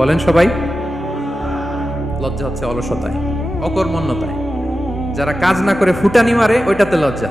বলেন সবাই। লজ্জা হচ্ছে অলসতায়, অকর্মণ্যতায়। যারা কাজ না করে ফুটানি মারে, ওইটাতে লজ্জা।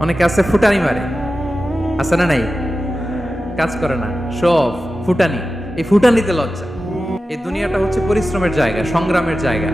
অনেকে আছে ফুটানি মারে। আছে না নাই? কাজ করে না। সব ফুটানি। এই ফুটানিতে লজ্জা। এই দুনিয়াটা হচ্ছে পরিশ্রমের জায়গা, সংগ্রামের জায়গা।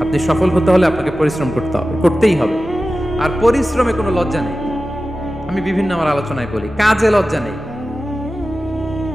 আপনি সফল হতে হলে আপনাকে পরিশ্রম করতে হবে, করতেই হবে। আর পরিশ্রমে কোনো লজ্জা নেই। আমি বিভিন্ন আমার আলোচনায় বলি, কাজে লজ্জা নেই।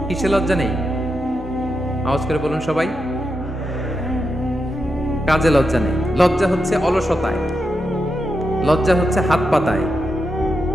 কিসে লজ্জা নেই? আওয়াজ করে বলুন সবাই। কাজে লজ্জা নেই। লজ্জা হচ্ছে অলসতায়। লজ্জা হচ্ছে হাত পাতায়।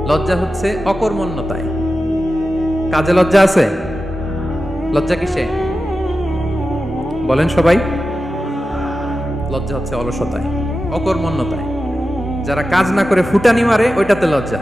লজ্জা হচ্ছে অকর্মণ্যতায়। কাজে লজ্জা আছে? লজ্জা কিসে? বলেন সবাই। লজ্জা হচ্ছে অলসতায়, অকর্মণ্যতায়। যারা কাজ না করে ফুটানি মারে, ওইটাতে লজ্জা।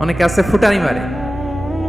অনেকে আছে ফুটানি মারে।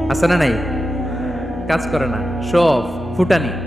আছে না নাই? কাজ করে না। সব ফুটানি।